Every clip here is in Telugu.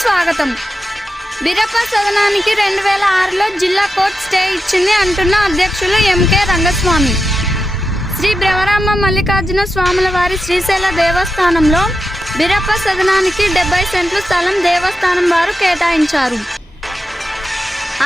స్వాగతం. బిరప్ప సదనానికి రెండు వేల ఆరులో జిల్లా కోర్టు స్టే ఇచ్చింది అంటున్న అధ్యక్షులు ఎంకే రంగస్వామి. శ్రీ బ్రవరామ మల్లికార్జున స్వాముల వారి శ్రీశైల దేవస్థానంలో బిరప్ప సదనానికి డెబ్బై సెంట్లు స్థలం దేవస్థానం వారు కేటాయించారు.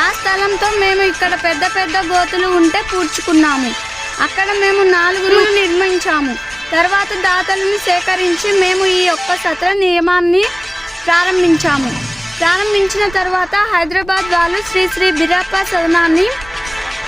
ఆ స్థలంతో మేము ఇక్కడ పెద్ద పెద్ద గోతులు ఉంటే పూడ్చుకున్నాము. అక్కడ మేము నాలుగు నిర్మించాము. తర్వాత దాతలను సేకరించి మేము ఈ ఒక్క సత్ర నియమాన్ని ప్రారంభించాము. ప్రారంభించిన తర్వాత హైదరాబాద్ వాళ్ళు శ్రీ శ్రీ బిరప్ప సదనాన్ని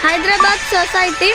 హైదరాబాద్ సొసైటీ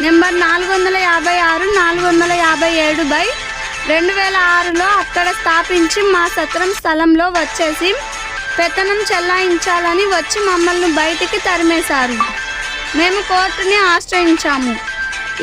నెంబర్ నాలుగు వందల యాభై ఆరు నాలుగు వందల యాభై ఏడు బై రెండు వేల ఆరులో అక్కడ స్థాపించి మా సత్రం స్థలంలో వచ్చేసి పెత్తనం చెల్లాయించాలని వచ్చి మమ్మల్ని బయటికి తరిమేశారు. మేము కోర్టుని ఆశ్రయించాము.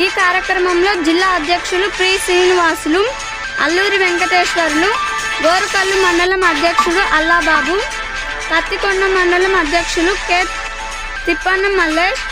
ఈ కార్యక్రమంలో జిల్లా అధ్యక్షులు ప్రి శ్రీనివాసులు అల్లూరి వెంకటేశ్వర్లు గోరుకల్లు మండలం అధ్యక్షులు అల్లాబాబు కత్తికొండ మండలం అధ్యక్షులు కె. తిప్పన్న మల్లేష్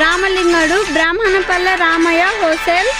రామలింగడు బ్రాహ్మణపల్లె రామయ్య హోసేల్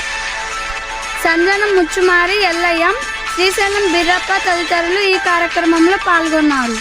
సంజన ముచ్చుమారి ఎల్లయ్య శ్రీశైలం బిర్రప్ప తదితరులు ఈ కార్యక్రమంలో పాల్గొన్నారు.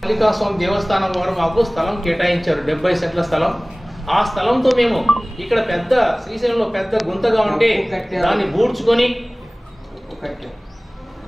మల్లికాస్వామి దేవస్థానం వారు మాకు స్థలం కేటాయించారు. డెబ్బై సెంట్ల స్థలం. ఆ స్థలంతో మేము ఇక్కడ పెద్ద శ్రీశైలంలో పెద్ద గుంతగా ఉంటే దాన్ని బూడ్చుకొని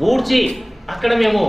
ఊడ్చి అక్కడ మేము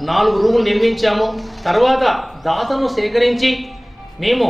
నాలుగు రూములు నిర్మించాము. తర్వాత దాతను సేకరించి మేము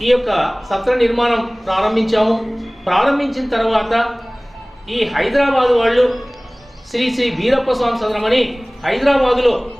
ఈ యొక్క సత్ర నిర్మాణం ప్రారంభించాము. ప్రారంభించిన తర్వాత ఈ హైదరాబాద్ వాళ్ళు శ్రీ శ్రీ వీరప్ప స్వామి సదనం అని హైదరాబాదులో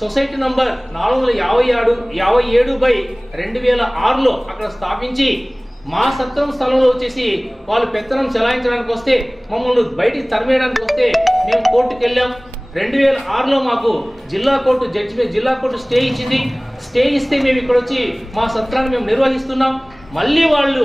సొసైటీ నంబర్ నాలుగు వందల యాభై ఆరు యాభై ఏడు బై రెండు వేల ఆరులో అక్కడ స్థాపించి మా సత్రం స్థలంలో వచ్చేసి వాళ్ళు పెత్తనం చెలాయించడానికి వస్తే మమ్మల్ని బయటికి తరిమేయడానికి వస్తే మేము కోర్టుకు వెళ్ళాం. రెండు వేల ఆరులో మాకు జిల్లా కోర్టు జడ్జిమెంట్ జిల్లా కోర్టు స్టే ఇచ్చింది. స్టే ఇస్తే మేము ఇక్కడ వచ్చి మా సత్రాన్ని మేము నిర్వహిస్తున్నాం. మళ్ళీ వాళ్ళు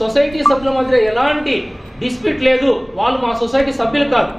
సొసైటీ సభ్యుల మధ్య ఎలాంటి డిస్ప్యూట్ లేదు. వాళ్ళు మా సొసైటీ సభ్యులు కాదు.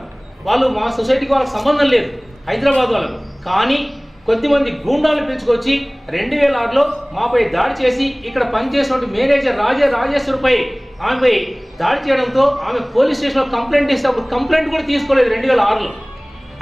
వాళ్ళు మా సొసైటీకి వాళ్ళకి సంబంధం లేదు హైదరాబాద్ వాళ్ళకు. కానీ కొద్దిమంది గూండాలు పిలుచుకొచ్చి రెండు వేల ఆరులో మాపై దాడి చేసి ఇక్కడ పనిచేసినటువంటి మేనేజర్ రాజే రాజేశ్వరిపై ఆమెపై దాడి చేయడంతో ఆమె పోలీస్ స్టేషన్లో కంప్లైంట్ ఇస్తే అప్పుడు కంప్లైంట్ కూడా తీసుకోలేదు రెండు వేల ఆరులో.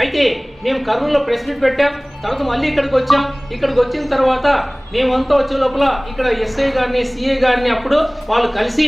అయితే మేము కర్నూలులో ప్రెస్ మీట్ పెట్టాం తర్వాత మళ్ళీ ఇక్కడికి వచ్చాం. ఇక్కడికి వచ్చిన తర్వాత మేమంతా వచ్చే లోపల ఇక్కడ ఎస్ఐ గారిని సిఐ గారిని అప్పుడు వాళ్ళు కలిసి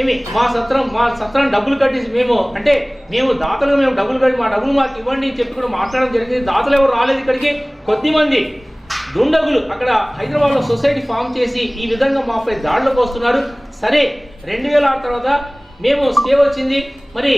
ఏమి మా సత్రం మా సత్రం డబ్బులు కట్టేసి మేము అంటే మేము దాతలు మేము డబ్బులు కట్టి మా డబ్బులు మాకు ఇవ్వండి అని చెప్పి కూడా మాట్లాడడం జరిగింది. దాతలు ఎవరు రాలేదు ఇక్కడికి. కొద్దిమంది దుండగులు అక్కడ హైదరాబాద్లో సొసైటీ ఫామ్ చేసి ఈ విధంగా మాపై దాడులకు వస్తున్నారు. సరే రెండు వేల ఆరు తర్వాత మేము స్టే వచ్చింది. మరి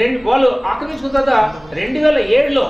రెండు వాళ్ళు ఆక్రమించుకున్న తర్వాత రెండు వేల ఏడులో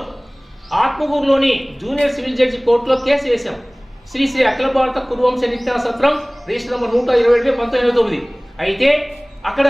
ఆత్మకూరులోని జూనియర్ సివిల్ జడ్జి కోర్టులో కేసు వేశాం. శ్రీ శ్రీ అఖిల భారత కురువంశ నిత్యాన సత్రం రిజిస్టర్ నెంబర్ నూట ఇరవై ఏడు పంతొమ్మిది తొమ్మిది. అయితే అక్కడ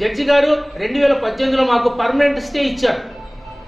జడ్జి గారు రెండు వేల పద్దెనిమిదిలో మాకు పర్మనెంట్ స్టే ఇచ్చారు.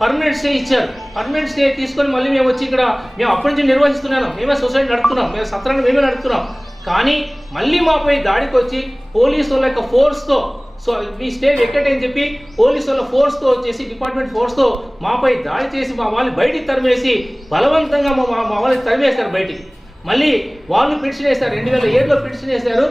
పర్మనెంట్ స్టే ఇచ్చారు. పర్మనెంట్ స్టే తీసుకొని మళ్ళీ మేము వచ్చి ఇక్కడ మేము అప్పటి నుంచి నిర్వహిస్తున్నాను. మేమే సొసైటీ నడుపుతున్నాం. మేము సత్రాన్ని మేమే నడుపుతున్నాం. కానీ మళ్ళీ మాపై దాడికి వచ్చి పోలీసు వాళ్ళ యొక్క ఫోర్స్తో సో మీ స్టే వెకెట్ అని చెప్పి పోలీసు వాళ్ళ ఫోర్స్తో వచ్చేసి డిపార్ట్మెంట్ ఫోర్స్తో మాపై దాడి చేసి మా వాళ్ళని బయటికి తరిమేసి బలవంతంగా మా మా- వాళ్ళని తరిమేశారు బయటికి. మళ్ళీ వాళ్ళు పిటిషన్ వేశారు రెండు వేల ఏడులో పిటిషన్ వేశారు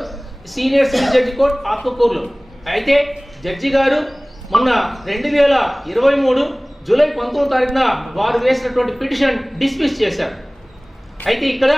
సీనియర్ సివిల్ జడ్జి కోర్ట్ ఆత్మకూరులో. అయితే జడ్జి గారు మొన్న రెండు వేల ఇరవై మూడు జూలై పంతొమ్మిది తారీఖున వారు వేసినటువంటి పిటిషన్ డిస్మిస్ చేశారు. అయితే ఇక్కడ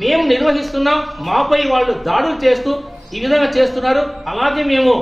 మేము నిర్వహిస్తున్నాం మాపై వాళ్ళు దాడులు చేస్తూ ఈ విధంగా చేస్తున్నారు. అలాగే మేము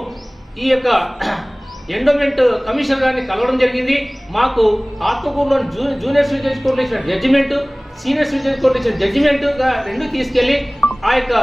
ఈ యొక్క ఎండోమెంట్ కమిషనర్ గారిని కలవడం జరిగింది. మాకు ఆత్మకూరులోని జూ జూనియర్ స్విచ్ జడ్జి కోర్టులో ఇచ్చిన జడ్జిమెంట్ సీనియర్ స్విచ్ జడ్జి కోర్టులో ఇచ్చిన జడ్జిమెంట్గా రెండు తీసుకెళ్ళి ఆ యొక్క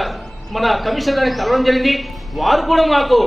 మన కమిషనర్ గారిని కలవడం జరిగింది. వారు కూడా మాకు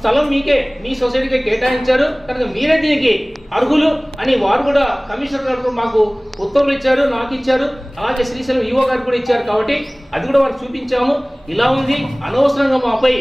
స్థలం మీకే మీ సొసైటీకే కేటాయించారు. కనుక మీరే దీనికి అర్హులు అని వారు కూడా కమిషనర్ గారు మాకు ఉత్తర్వులు ఇచ్చారు నాకు ఇచ్చారు. అలాగే శ్రీశైలం ఈవో గారు కూడా ఇచ్చారు కాబట్టి అది కూడా వారికి చూపించాము. ఇలా ఉంది. అనవసరంగా మాపై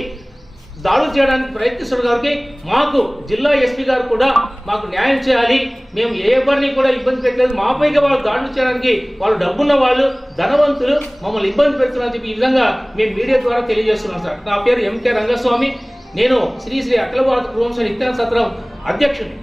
దాడులు చేయడానికి ప్రయత్నిస్తున్న గారికి మాకు జిల్లా ఎస్పీ గారు కూడా మాకు న్యాయం చేయాలి. మేము ఏ ఎవరిని కూడా ఇబ్బంది పెట్టలేదు. మాపైగా వాళ్ళు దాడులు చేయడానికి వాళ్ళు డబ్బున్న వాళ్ళు ధనవంతులు మమ్మల్ని ఇబ్బంది పెడుతున్నారని చెప్పి ఈ విధంగా మేము మీడియా ద్వారా తెలియజేస్తున్నాం సార్. నా పేరు ఎంకే రంగస్వామి. నేను శ్రీ శ్రీ అఖిల భారత కుటుంబ నిత్యాన సత్రం అధ్యక్షుని.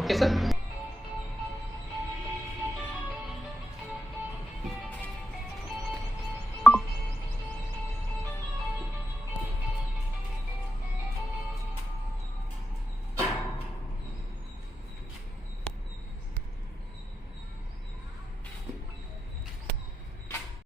Okay sir?